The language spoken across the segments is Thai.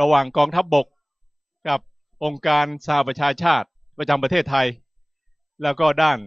ระหว่างกองทัพบบกกับองค์การสหประชาชาติประจำประเทศไทย แล้วก็ด้าน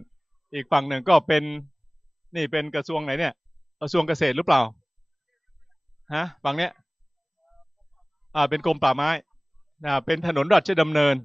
อีกฝั่งหนึ่งก็เป็นนี่เป็นกระทรวงไหนเนี่ยกระทรวงเกษตรหรือเปล่าฮะฝั่งเนี้ยอ่าเป็นกรมป่าไม้นะเป็นถนนราชดำเนิน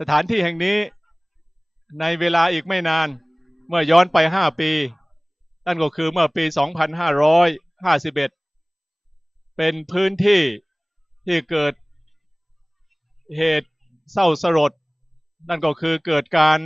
สถานที่แห่งนี้ในเวลาอีกไม่นานเมื่อย้อนไปห้าปีนั่นก็คือเมื่อปี 2551 เป็นพื้นที่ที่เกิดเหตุเศร้าสลดนั่นก็คือเกิดการ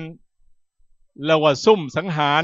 เระว่าซุ่มสังหาร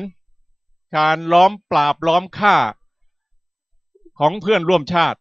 การล้อมปราบล้อมฆ่า ของเพื่อนร่วมชาติ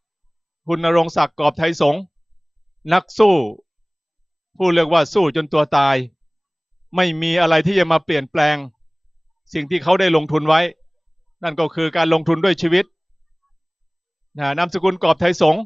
คุณนรงศักดิ์กอบไทยสงฆ์นักสู้ ผู้เรียกว่าสู้จนตัวตาย ไม่มีอะไรที่จะมาเปลี่ยนแปลง สิ่งที่เขาได้ลงทุนไว้ นั่นก็คือการลงทุนด้วยชีวิต นะนามสกุลกอบไทยสงฆ์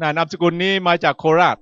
นะนามสกุลนี้มาจากโคราช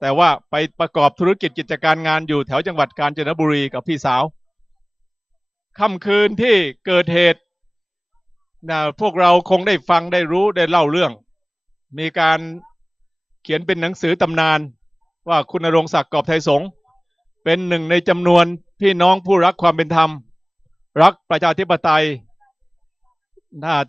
แต่ว่าไปประกอบธุรกิจกิจการงานอยู่แถวจังหวัดกาญจนบุรีกับพี่สาวค่ำคืนที่เกิดเหตุนะพวกเราคงได้ฟังได้รู้ได้เล่าเรื่อง มีการเขียนเป็นหนังสือตำนาน ว่าคุณรงศักดิ์กอบไทยสงฆ์เป็นหนึ่งในจำนวนพี่น้องผู้รักความเป็นธรรม รักประชาธิปไตย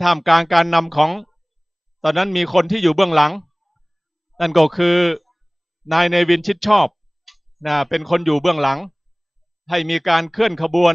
ท่ามกลางการนำของ อนนั้นมีคนที่อยู่เบื้องหลัง นั่นก็คือนายเนวินชิดชอบนะเป็นคนอยู่เบื้องหลัง ให้มีการเคลื่อนขบวน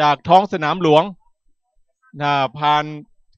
จากท้องสนามหลวงนะผ่าน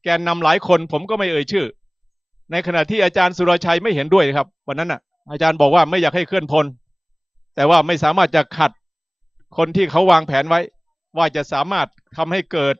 แกนนำหลายคนผมก็ไม่เอ่ยชื่อ ในขณะที่อาจารย์สุรชัยไม่เห็นด้วยครับ วันนั้นน่ะ อาจารย์บอกว่าไม่อยากให้เคลื่อนพล แต่ว่าไม่สามารถจะขัดคนที่เขาวางแผนไว้ ว่าจะสามารถทำให้เกิด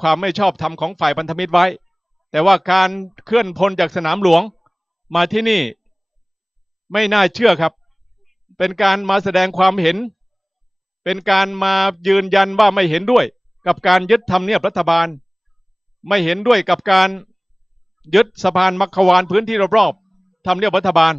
ความไม่ชอบธรรมของฝ่ายพันธมิตรไว้ แต่ว่าการเคลื่อนพลจากสนามหลวงมาที่นี่ไม่น่าเชื่อครับ เป็นการมาแสดงความเห็น เป็นการมายืนยันว่าไม่เห็นด้วย กับการยึดทำเนียบรัฐบาล ไม่เห็นด้วยกับการยึดสะพานมัคควานพื้นที่รอบๆทำเนียบรัฐบาล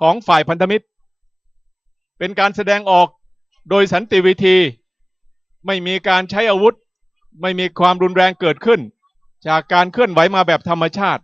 ของฝ่ายพันธมิตร เป็นการแสดงออกโดยสันติวิธี ไม่มีการใช้อาวุธ ไม่มีความรุนแรงเกิดขึ้น จากการเคลื่อนไหวมาแบบธรรมชาติ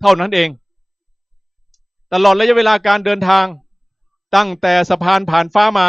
เท่านั้นเอง ตลอดระยะเวลาการเดินทาง ตั้งแต่สะพานผ่านฟ้ามา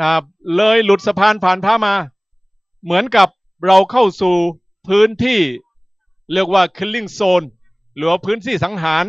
นะเลยหลุดสะพานผ่านฟ้ามา เหมือนกับเราเข้าสู่พื้นที่เรียกว่า killing zone หรือพื้นที่สังหาร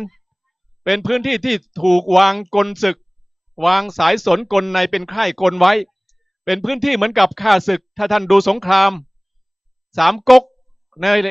เป็นพื้นที่ที่ถูกวางกลศึก วางสายสนกลในเป็นค่ายกลไว้ เป็นพื้นที่เหมือนกับข้าศึก ถ้าท่านดูสงคราม สามก๊ก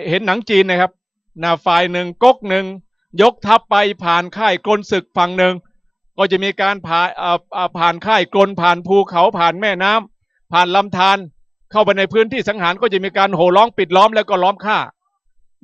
เห็นหนังจีนนะครับหน้าฝ่ายหนึ่งก๊กหนึ่งยกทัพไปผ่านค่ายกลศึกฝั่งหนึ่งก็จะมีการผ่านผ่านค่ายกลผ่านภูเขาผ่านแม่น้ำผ่านลำธารเข้าไปในพื้นที่สังหารก็จะมีการโห่ร้องปิดล้อมแล้วก็ล้อมฆ่า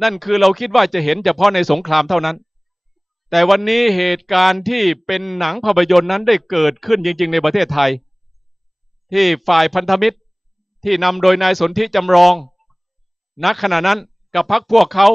นั่นคือเราคิดว่าจะเห็นเฉพาะในสงครามเท่านั้น แต่วันนี้เหตุการณ์ที่เป็นหนังภาพยนตร์นั้นได้เกิดขึ้นจริง ๆ ในประเทศไทย ที่ฝ่ายพันธมิตรที่นำโดยนายสนธิจำลอง ณขณะนั้นกับพักพวกเขา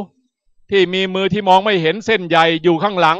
ที่มีมือที่มองไม่เห็นเส้นใหญ่อยู่ข้างหลัง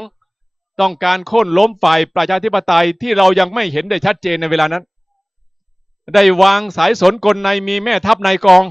ต้องการโค่นล้มฝ่ายประชาธิปไตยที่เรายังไม่เห็นได้ชัดเจนในเวลานั้น ได้วางสายสนกลในมีแม่ทัพนายกอง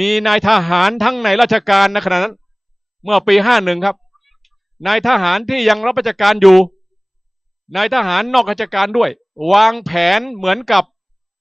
มีนายทหารทั้งในราชการในขณะนั้น เมื่อปีห้าหนึ่งครับ นายทหารที่ยังรับราชการอยู่ นายทหารนอกราชการด้วย วางแผนเหมือนกับ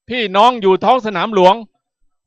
พี่น้องอยู่ท้องสนามหลวง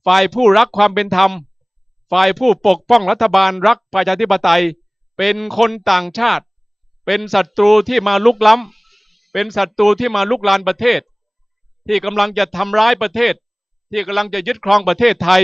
ฝ่ายผู้รักความเป็นธรรม ฝ่ายผู้ปกป้องรัฐบาลรักประชาธิปไตย เป็นคนต่างชาติ เป็นศัตรูที่มาลุกล้ำเป็นศัตรูที่มาลุกลานประเทศ ที่กำลังจะทำร้ายประเทศ ที่กำลังจะยึดครองประเทศไทย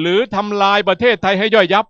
หรือทำลายประเทศไทยให้ย่อยยับ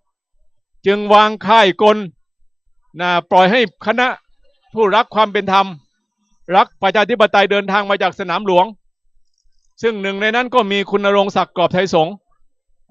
จึงวางค่ายกลนะปล่อยให้คณะผู้รักความเป็นธรรม รักประชาธิปไตยเดินทางมาจากสนามหลวง ซึ่งหนึ่งในนั้นก็มีคุณรงศักดิ์กรอบไทยสงฆ์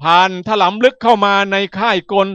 ผ่านถลำลึกเข้ามาในค่ายกล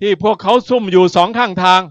ที่พวกเขาซุ่มอยู่สองข้างทาง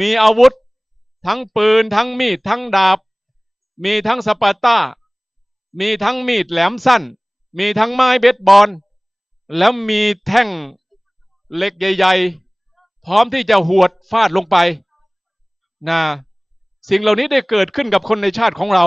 มีอาวุธ ทั้งปืนทั้งมีดทั้งดาบ มีทั้งสปาต้า มีทั้งมีดแหลมสั้น มีทั้งไม้เบสบอล แล้วมีแท่งเหล็กใหญ่ๆ พร้อมที่จะหวดฟาดลงไปนะสิ่งเหล่านี้ได้เกิดขึ้นกับคนในชาติของเรา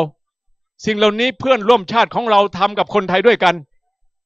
สิ่งเหล่านี้เพื่อนร่วมชาติของเราทำกับคนไทยด้วยกัน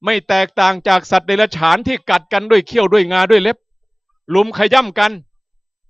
ไม่แตกต่างจากสัตว์เดรัจฉานที่กัดกันด้วยเขี้ยวด้วยงาด้วยเล็บ ลุมขย่ำกัน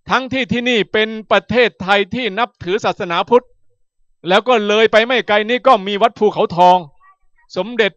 ทั้งที่ที่นี่เป็นประเทศไทยที่นับถือศาสนาพุทธ แล้วก็เลยไปไม่ไกลนี้ก็มีวัดภูเขาทอง สมเด็จ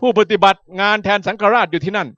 ผู้ปฏิบัติงานแทนสังฆราชอยู่ที่นั่น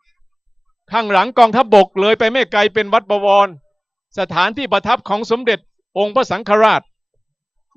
ข้างหลังกองทัพบบกเลยไปไม่ไกลเป็นวัดบวร สถานที่ประทับของสมเด็จองค์พระสังฆราช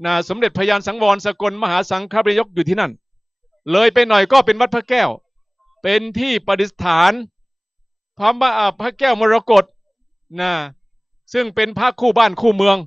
นะสมเด็จพยานสังวรสกลมหาสังฆปริยกอยู่ที่นั่น เลยไปหน่อยก็เป็นวัดพระแก้ว เป็นที่ประดิษฐาน พระมหาพระแก้วมรกตนะซึ่งเป็นพระคู่บ้านคู่เมือง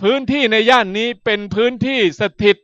พื้นที่ในย่านนี้เป็นพื้นที่สถิต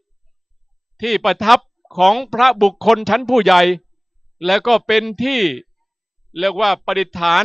ที่ประทับของพระบุคคลชั้นผู้ใหญ่ แล้วก็เป็นที่เรียกว่าประดิษฐาน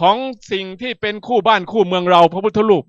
ของสิ่งที่เป็นคู่บ้านคู่เมืองเราพระพุทธรูป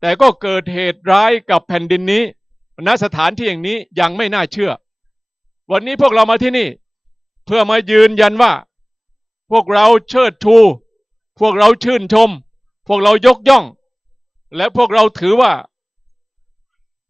แต่ก็เกิดเหตุร้ายกับแผ่นดินนี้ณสถานที่อย่างนี้ยังไม่น่าเชื่อ วันนี้พวกเรามาที่นี่ เพื่อมายืนยันว่า พวกเราเชิดชู พวกเราชื่นชม พวกเรายกย่อง และพวกเราถือว่า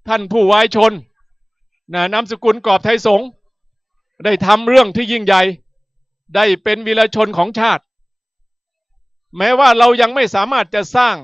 ท่านผู้วายชนนะนามสกุลกอบไทยสงฆ์ได้ทำเรื่องที่ยิ่งใหญ่ ได้เป็นวีรชนของชาติ แม้ว่าเรายังไม่สามารถจะสร้าง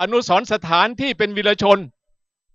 อนุสรณ์สถานที่เป็นวีรชน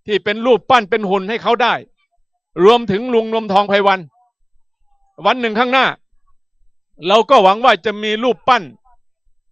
ที่เป็นรูปปั้นเป็นหุ่นให้เขาได้ รวมถึงลุงนวมทองไพวัน วันหนึ่งข้างหน้า เราก็หวังว่าจะมีรูปปั้น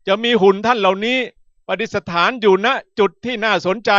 จะมีหุ่นท่านเหล่านี้ประดิษฐานอยู่ณจุดที่น่าสนใจ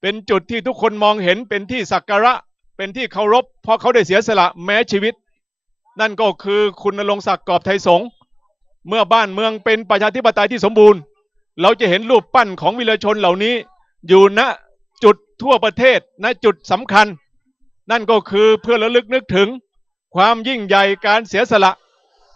เป็นจุดที่ทุกคนมองเห็นเป็นที่สักการะเป็นที่เคารพ เพราะเขาได้เสียสละแม้ชีวิต นั่นก็คือคุณณรงศักดิ์กอบไทยสงฆ์เมื่อบ้านเมืองเป็นประชาธิปไตยที่สมบูรณ์ เราจะเห็นรูปปั้นของวิรชนเหล่านี้ อยู่ณจุดทั่วประเทศณจุดสำคัญ นั่นก็คือเพื่อระลึกนึกถึง ความยิ่งใหญ่การเสียสละ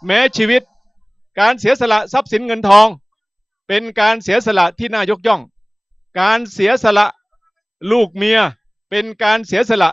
แม้ชีวิต การเสียสละทรัพย์สินเงินทอง เป็นการเสียสละที่น่ายกย่อง การเสียสละลูกเมีย เป็นการเสียสละ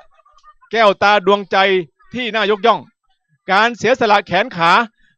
แก้วตาดวงใจที่น่ายกย่อง การเสียสละแขนขา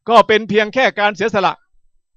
ก็เป็นเพียงแค่การเสียสละ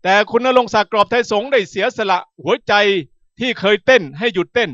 แต่คุณณรงศักดิ์กรอบไทยสงได้เสียสละหัวใจที่เคยเต้นให้หยุดเต้น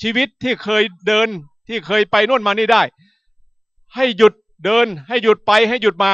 ชีวิตที่เคยเดินที่เคยไปโน่นมานี่ได้ ให้หยุด เดินให้หยุดไปให้หยุดมา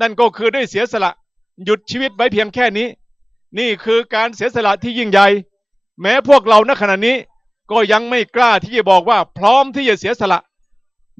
นั่นก็คือได้เสียสละ หยุดชีวิตไว้เพียงแค่นี้ นี่คือการเสียสละที่ยิ่งใหญ่ แม้พวกเราณขณะนี้ก็ยังไม่กล้าที่จะบอกว่าพร้อมที่จะเสียสละ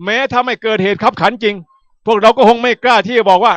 แม้ถ้าไม่เกิดเหตุขับขันจริง พวกเราก็คงไม่กล้าที่จะบอกว่า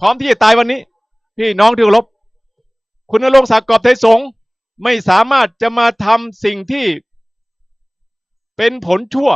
พร้อมที่จะตายวันนี้ พี่น้องที่รพคุณณรงศักดิ์กอบไทยสงไม่สามารถจะมาทำสิ่งที่เป็นผลชั่ว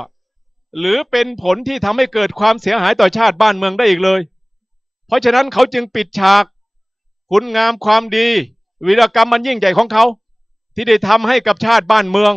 หรือเป็นผลที่ทำให้เกิดความเสียหายต่อชาติบ้านเมืองได้อีกเลย เพราะฉะนั้นเขาจึงปิดฉาก คุณงามความดี วีรกรรมมันยิ่งใหญ่ของเขา ที่ได้ทำให้กับชาติบ้านเมือง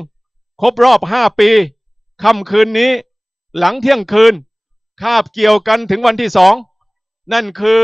ครบรอบห้าปีค่ำคืนนี้ หลังเที่ยงคืน คาบเกี่ยวกันถึงวันที่สองนั่นคือ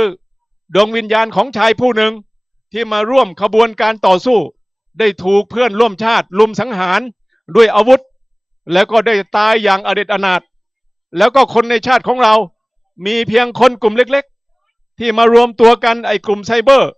ดวงวิญญาณของชายผู้หนึ่งที่มาร่วมขบวนการต่อสู้ ได้ถูกเพื่อนร่วมชาติลุมสังหารด้วยอาวุธ แล้วก็ได้ตายอย่างอเด็ดอนาถแล้วก็คนในชาติของเรา มีเพียงคนกลุ่มเล็กๆ ที่มารวมตัวกันไอ้กลุ่มไซเบอร์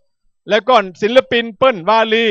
แล้วก็ศิลปินเปิ้ลวาลี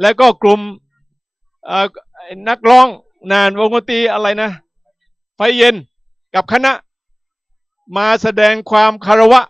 แล้วก็กลุ่มนักร้องนานวงดนตรีอะไรนะ ไฟเย็นกับคณะ มาแสดงความคารวะ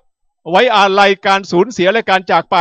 ไว้อาลัยการสูญเสียและการจากไป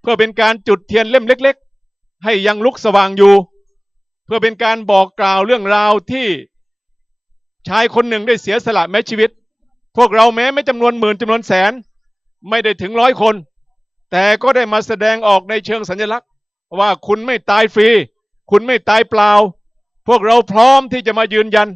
เพื่อเป็นการจุดเทียนเล่มเล็ก ๆ ให้ยังลุกสว่างอยู่ เพื่อเป็นการบอกกล่าวเรื่องราวที่ชายคนหนึ่งได้เสียสละแม้ชีวิต พวกเราแม้ไม่จำนวนหมื่นจำนวนแสน ไม่ได้ถึงร้อยคน แต่ก็ได้มาแสดงออกในเชิงสัญลักษณ์ ว่าคุณไม่ตายฟรี คุณไม่ตายเปล่า พวกเราพร้อมที่จะมายืนยัน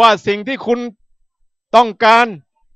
ว่าสิ่งที่คุณต้องการ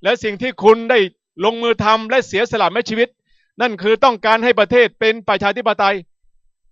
และสิ่งที่คุณได้ลงมือทำและเสียสละแม้ชีวิต นั่นคือต้องการให้ประเทศเป็นประชาธิปไตย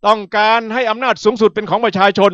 ต้องการให้อำนาจสูงสุดเป็นของประชาชน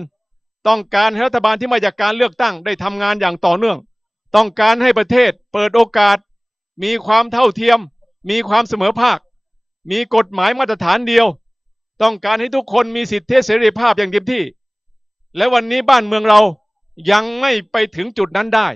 ต้องการให้รัฐบาลที่มาจากการเลือกตั้งได้ทำงานอย่างต่อเนื่อง ต้องการให้ประเทศเปิดโอกาส มีความเท่าเทียม มีความเสมอภาค มีกฎหมายมาตรฐานเดียว ต้องการให้ทุกคนมีสิทธิเสรีภาพอย่างเต็มที่ และวันนี้บ้านเมืองเรายังไม่ไปถึงจุดนั้นได้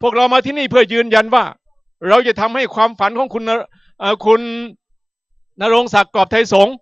พวกเรามาที่นี่เพื่อยืนยันว่า เราจะทำให้ความฝันของคุณนเอ่อคุณนรงศักดิ์กอบไทยสงฆ์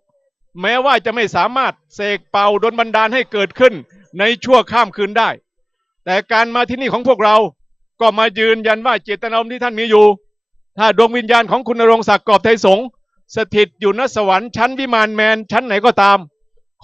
แม้ว่าจะไม่สามารถเสกเป่าดนบันดาลให้เกิดขึ้นในชั่วข้ามคืนได้ แต่การมาที่นี่ของพวกเราก็มายืนยันว่าเจตนารมณ์ที่ท่านมีอยู่ ถ้าดวงวิญญาณของคุณนรงศักดิ์กอบไทยสงสถิตอยู่ณสวรรค์ชั้นวิมานแมนชั้นไหนก็ตาม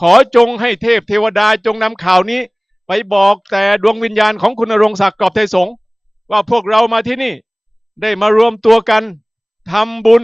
ขอจงให้เทพเทวดาจงนำข่าวนี้ ไปบอกแต่ดวงวิญญาณของคุณณรงศักดิ์กอบไทยสงว่าพวกเรามาที่นี่ ได้มารวมตัวกันทำบุญ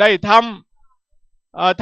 ได้ทำ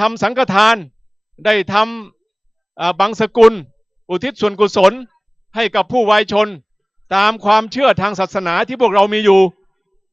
ทำสังฆทาน ได้ทำบังสกุล อุทิศส่วนกุศลให้กับผู้วายชน ตามความเชื่อทางศาสนาที่พวกเรามีอยู่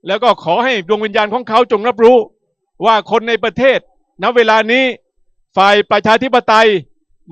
แล้วก็ขอให้ดวงวิญญาณของเขาจงรับรู้ว่าคนในประเทศณเวลานี้ฝ่ายประชาธิปไตย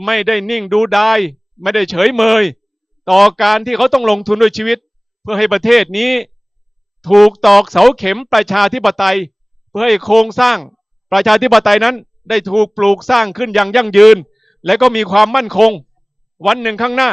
ไม่ได้นิ่งดูดายไม่ได้เฉยเมย ต่อการที่เขาต้องลงทุนด้วยชีวิต เพื่อให้ประเทศนี้ ถูกตอกเสาเข็มประชาธิปไตย เพื่อให้โครงสร้างประชาธิปไตยนั้น ได้ถูกปลูกสร้างขึ้นอย่างยั่งยืน และก็มีความมั่นคง วันหนึ่งข้างหน้า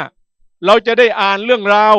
เราจะได้อ่านเรื่องราว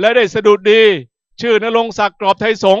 และได้สะดุดดี ชื่อนรงศักดิ์กรอบไทยสง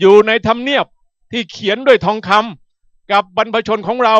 อยู่ในทำเนียบที่เขียนด้วยทองคำกับบรรพชนของเรา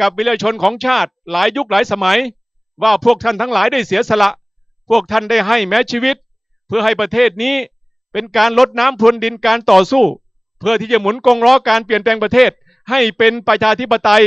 กับวิรชนของชาติหลายยุคหลายสมัย ว่าพวกท่านทั้งหลายได้เสียสละ พวกท่านได้ให้แม้ชีวิต เพื่อให้ประเทศนี้เป็นการลดน้ำพรวนดินการต่อสู้ เพื่อที่จะหมุนกงล้อการเปลี่ยนแปลงประเทศ ให้เป็นประชาธิปไตย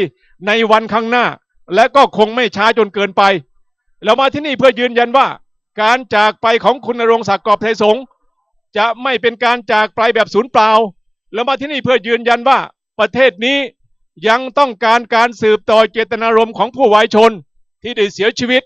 ในวันข้างหน้า และก็คงไม่ช้าจนเกินไป เรามาที่นี่เพื่อยืนยันว่า การจากไปของคุณณรงศักดิ์กอบไทยสงจะไม่เป็นการจากไปแบบสูญเปล่าเรามาที่นี่เพื่อยืนยันว่าประเทศนี้ยังต้องการการสืบต่อเจตนารมณ์ของผู้วายชน ที่ได้เสียชีวิต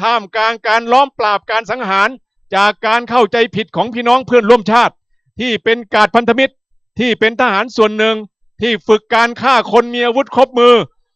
ท่ามกลางการล้อมปราบการสังหาร จากการเข้าใจผิดของพี่น้องเพื่อนร่วมชาติ ที่เป็นกาดพันธมิตรที่เป็นทหารส่วนหนึ่ง ที่ฝึกการฆ่าคนมีอาวุธครบมือ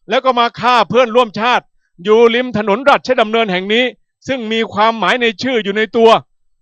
แล้วก็มาฆ่าเพื่อนร่วมชาติ อยู่ริมถนนรัชดำเนินแห่งนี้ ซึ่งมีความหมายในชื่ออยู่ในตัว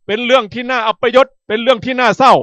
เป็นเรื่องที่น่าอัปยศเป็นเรื่องที่น่าเศร้า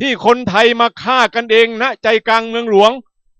ที่คนไทยมาฆ่ากันเองณใจกลางเมืองหลวง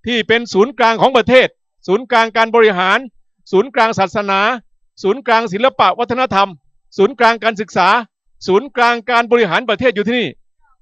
ที่เป็นศูนย์กลางของประเทศ ศูนย์กลางการบริหาร ศูนย์กลางศาสนา ศูนย์กลางศิลปะวัฒนธรรม ศูนย์กลางการศึกษา ศูนย์กลางการบริหารประเทศอยู่ที่นี่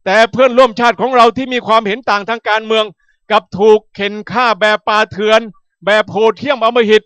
แต่เพื่อนร่วมชาติของเราที่มีความเห็นต่างทางการเมือง กับถูกเข็นฆ่าแบบปาเถื่อน แบบโหดเที่ยมอมหิต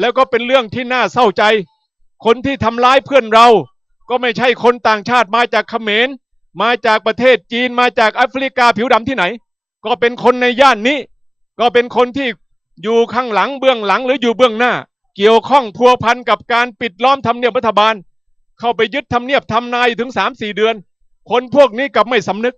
แล้วก็เป็นเรื่องที่น่าเศร้าใจ คนที่ทำร้ายเพื่อนเรา ก็ไม่ใช่คนต่างชาติมาจากเขมร มาจากประเทศจีนมาจากแอฟริกาผิวดำที่ไหน ก็เป็นคนในย่านนี้ ก็เป็นคนที่อยู่ข้างหลังเบื้องหลังหรืออยู่เบื้องหน้า เกี่ยวข้องพัวพันกับการปิดล้อมทำเนียบรัฐบาล เข้าไปยึดทำเนียบทำนายถึงสามสี่เดือน คนพวกนี้กลับไม่สำนึก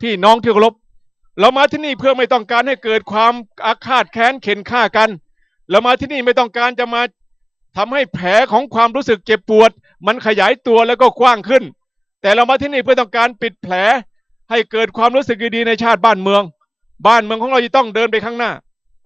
พี่น้องที่เคารพ เรามาที่นี่เพื่อไม่ต้องการให้เกิดความอาฆาตแค้นเข็นฆ่ากัน เรามาที่นี่ไม่ต้องการจะมาทำให้แผลของความรู้สึกเจ็บปวด มันขยายตัวแล้วก็กว้างขึ้น แต่เรามาที่นี่เพื่อต้องการปิดแผล ให้เกิดความรู้สึกดีในชาติบ้านเมือง บ้านเมืองของเราจะต้องเดินไปข้างหน้า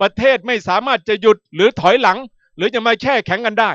ประเทศไม่สามารถจะหยุดหรือถอยหลัง หรือจะมาแช่แข็งกันได้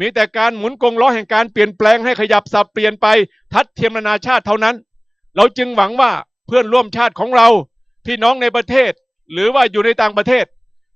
มีแต่การหมุนกงล้อแห่งการเปลี่ยนแปลงให้ขยับสับเปลี่ยนไปทัดเทียมนานาชาติเท่านั้น เราจึงหวังว่าเพื่อนร่วมชาติของเรา พี่น้องในประเทศ หรือว่าอยู่ในต่างประเทศ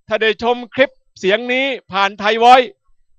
ถ้าได้ชมคลิปเสียงนี้ผ่านไทยไว้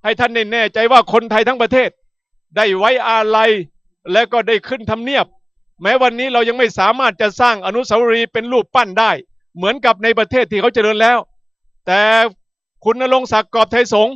ให้ท่านแน่ใจว่าคนไทยทั้งประเทศ ได้ไว้อาลัยและก็ได้ขึ้นทำเนียบ แม้วันนี้เรายังไม่สามารถจะสร้างอนุสาวรีย์เป็นรูปปั้นได้ เหมือนกับในประเทศที่เขาเจริญแล้ว แต่คุณณรงศักดิ์กอบไทยสง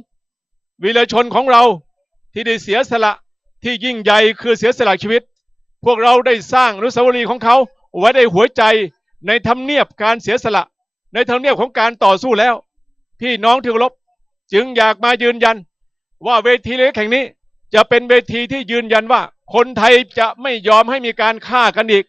วีรชนของเราที่ได้เสียสละที่ยิ่งใหญ่คือเสียสละชีวิต พวกเราได้สร้างอนุสาวรีย์ของเขาไว้ในหัวใจ ในทำเนียบการเสียสละ ในทำเนียบของการต่อสู้แล้ว พี่น้องที่เคารพจึงอยากมายืนยัน ว่าเวทีเล็กแห่งนี้ จะเป็นเวทีที่ยืนยันว่า คนไทยจะไม่ยอมให้มีการฆ่ากันอีก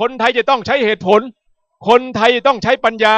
คนไทยจะต้องใช้เหตุผล คนไทยต้องใช้ปัญญา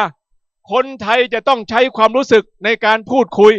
คนไทยจะต้องใช้ความรู้สึกในการพูดคุย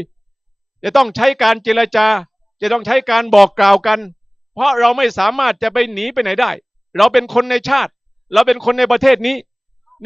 จะต้องใช้การเจรจา จะต้องใช้การบอกกล่าวกัน เพราะเราไม่สามารถจะไปหนีไปไหนได้ เราเป็นคนในชาติ เราเป็นคนในประเทศนี้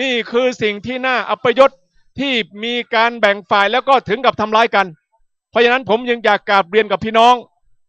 นี่คือสิ่งที่น่าอัปยศที่มีการแบ่งฝ่ายแล้วก็ถึงกับทำร้ายกัน เพราะฉะนั้นผมยังอยากกราบเรียนกับพี่น้อง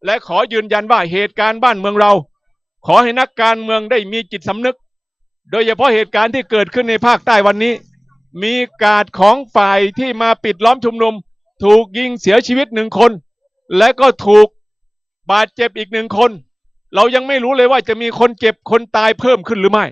และขอยืนยันว่าเหตุการณ์บ้านเมืองเรา ขอให้นักการเมืองได้มีจิตสำนึก โดยเฉพาะเหตุการณ์ที่เกิดขึ้นในภาคใต้วันนี้ มีการของฝ่ายที่มาปิดล้อมชุมนุม ถูกยิงเสียชีวิตหนึ่งคน และก็ถูกบาดเจ็บอีกหนึ่งคน เรายังไม่รู้เลยว่าจะมีคนเจ็บคนตายเพิ่มขึ้นหรือไม่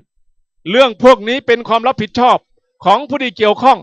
เรื่องพวกนี้เป็นความรับผิดชอบของผู้ที่เกี่ยวข้อง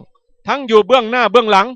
ทั้งอยู่เบื้องหน้าเบื้องหลัง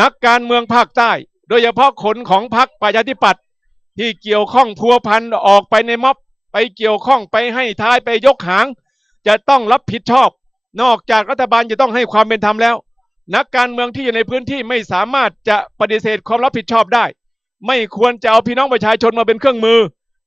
นักการเมืองภาคใต้ โดยเฉพาะคนของพรรคประชาธิปัตย์ที่เกี่ยวข้องพัวพันออกไปในม็อบไปเกี่ยวข้องไปให้ท้ายไปยกหาง จะต้องรับผิดชอบ นอกจากรัฐบาลจะต้องให้ความเป็นธรรมแล้ว นักการเมืองที่อยู่ในพื้นที่ไม่สามารถจะปฏิเสธความรับผิดชอบได้ ไม่ควรจะเอาพี่น้องประชาชนมาเป็นเครื่องมือ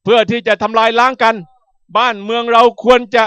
เพื่อที่จะทำลายล้างกัน บ้านเมืองเราควรจะ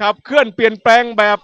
ขับเคลื่อนเปลี่ยนแปลงแบบ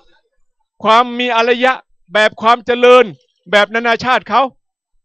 ความมีอารยะ แบบความเจริญ แบบนานาชาติเขา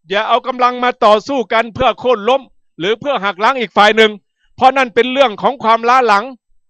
อย่าเอากำลังมาต่อสู้กันเพื่อโค่นล้ม หรือเพื่อหักล้างอีกฝ่ายหนึ่ง เพราะนั่นเป็นเรื่องของความล้าหลัง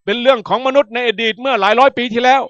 เป็นเรื่องของมนุษย์ในอดีตเมื่อหลายร้อยปีที่แล้ว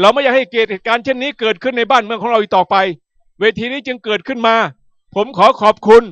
เราไม่อยากให้เกิดเหตุการณ์เช่นนี้เกิดขึ้นในบ้านเมืองของเราอีกต่อไป เวทีนี้จึงเกิดขึ้นมา ผมขอขอบคุณ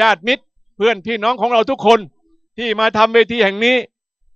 ญาติมิตร เพื่อนพี่น้องของเราทุกคน ที่มาทำเวทีแห่งนี้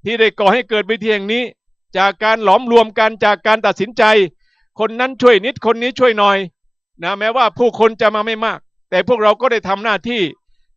ที่ได้ก่อให้เกิดเวทีแห่งนี้ จากการหลอมรวมกันจากการตัดสินใจ คนนั้นช่วยนิดคนนี้ช่วยหน่อยนะแม้ว่าผู้คนจะมาไม่มาก แต่พวกเราก็ได้ทำหน้าที่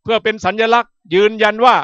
เพื่อเป็นสัญลักษณ์ ยืนยันว่า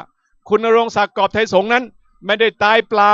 คุณรงศักดิ์กอบไทยสงนั้น ไม่ได้ตายเปล่า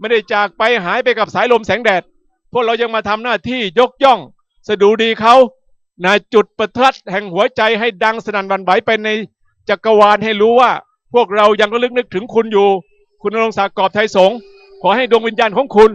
ไม่ได้จากไปหายไปกับสายลมแสงแดด พวกเรายังมาทำหน้าที่ยกย่องสดุดีเขานะจุดประทัดแห่งหัวใจให้ดังสนั่นวันไหวไปในจักรวาลให้รู้ว่า พวกเรายังระลึกนึกถึงคุณอยู่ คุณรงศักดิ์กอบไทยสงฆ์ ขอให้ดวงวิญญาณของคุณ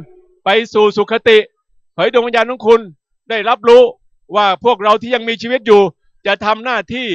ไปสู่สุคติ ขอให้ดวงวิญญาณของคุณได้รับรู้ว่าพวกเราที่ยังมีชีวิตอยู่ จะทำหน้าที่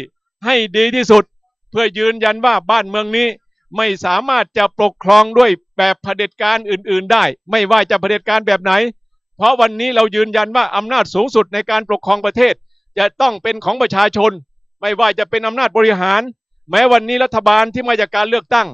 ให้ดีที่สุด เพื่อยืนยันว่าบ้านเมืองนี้ไม่สามารถจะปกครองด้วยแบบเผด็จการอื่น ๆ ได้ ไม่ว่าจะเผด็จการแบบไหน เพราะวันนี้เรายืนยันว่าอำนาจสูงสุดในการปกครองประเทศ จะต้องเป็นของประชาชน ไม่ว่าจะเป็นอำนาจบริหาร แม้วันนี้รัฐบาลที่มาจากการเลือกตั้ง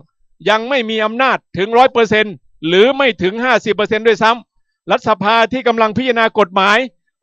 ยังไม่มีอำนาจถึงร้อยเปอร์เซ็นต์ หรือไม่ถึงห้าสิบเปอร์เซ็นด้วยซ้ำรัฐสภาที่กำลังพิจารณากฎหมาย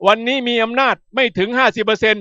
วันนี้มีอำนาจไม่ถึงห้าสิบเปอร์เซ็น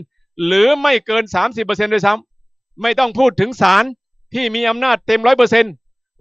หรือไม่เกินสามสิบเปอร์เซ็นด้วยซ้ำไม่ต้องพูดถึงศาลที่มีอำนาจเต็มร้อยเปอร์เซ็น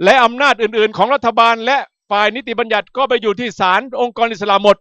และอำนาจอื่นๆ ของรัฐบาล และฝ่ายนิติบัญญัติก็ไปอยู่ที่ศาลองค์กรอิสระหมด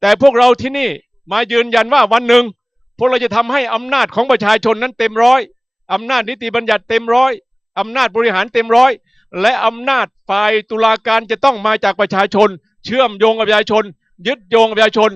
แต่พวกเราที่นี่มายืนยันว่าวันหนึ่งพวกเราจะทำให้อำนาจของประชาชนนั้นเต็มร้อยอำนาจนิติบัญญัติเต็มร้อยอำนาจบริหารเต็มร้อย และอำนาจฝ่ายตุลาการจะต้องมาจากประชาชน เชื่อมโยงกับประชาชน ยึดโยงกับประชาชน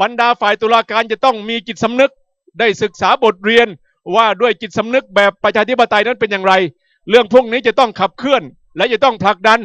บรรดาฝ่ายตุลาการจะต้องมีจิตสำนึก ได้ศึกษาบทเรียนว่าด้วยจิตสำนึกแบบประชาธิปไตยนั้นเป็นอย่างไร เรื่องพวกนี้จะต้องขับเคลื่อน และจะต้องผลักดัน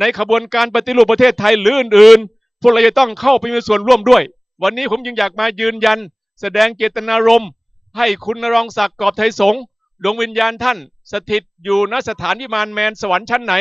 ในขบวนการปฏิรูปประเทศไทยหรืออื่นๆพวกเราจะต้องเข้าไปมีส่วนร่วมด้วย วันนี้ผมจึงอยากมายืนยัน แสดงเจตนารมณ์ให้คุณนรงศักดิ์กอบไทยสงฆ์ ดวงวิญญาณท่าน สถิตอยู่ณสถานวิมานแมนสวรรค์ชั้นไหน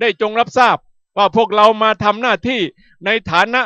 ได้จงรับทราบ ว่าพวกเรามาทำหน้าที่ในฐานะ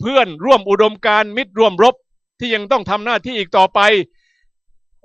เพื่อนร่วมอุดมการมิตรร่วมรบที่ยังต้องทำหน้าที่อีกต่อไป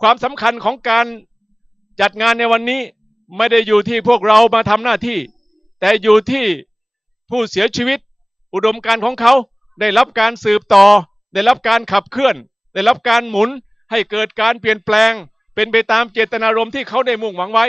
ความสำคัญของการจัดงานในวันนี้ไม่ได้อยู่ที่พวกเรามาทำหน้าที่ แต่อยู่ที่ผู้เสียชีวิต อุดมการของเขาได้รับการสืบต่อ ได้รับการขับเคลื่อน ได้รับการหมุนให้เกิดการเปลี่ยนแปลง เป็นไปตามเจตนารมณ์ที่เขาได้มุ่งหวังไว้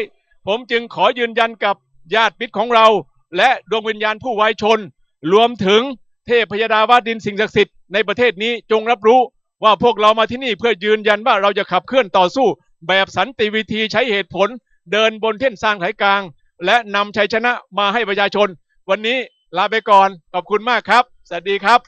ผมจึงขอยืนยันกับญาติมิตรของเรา และดวงวิญญาณผู้ไวชน รวมถึงเทพพยดาวาดินสิ่งศักดิ์สิทธิ์ในประเทศนี้จงรับรู้ว่าพวกเรามาที่นี่เพื่อยืนยันว่าเราจะขับเคลื่อนต่อสู้ แบบสันติวิธีใช้เหตุผล เดินบนเส้นสร้างไหกลาง และนำชัยชนะมาให้ประชาชน วันนี้ลาไปก่อนขอบคุณมากครับ สวัสดีครับ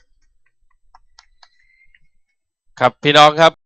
ครับพี่น้องครับ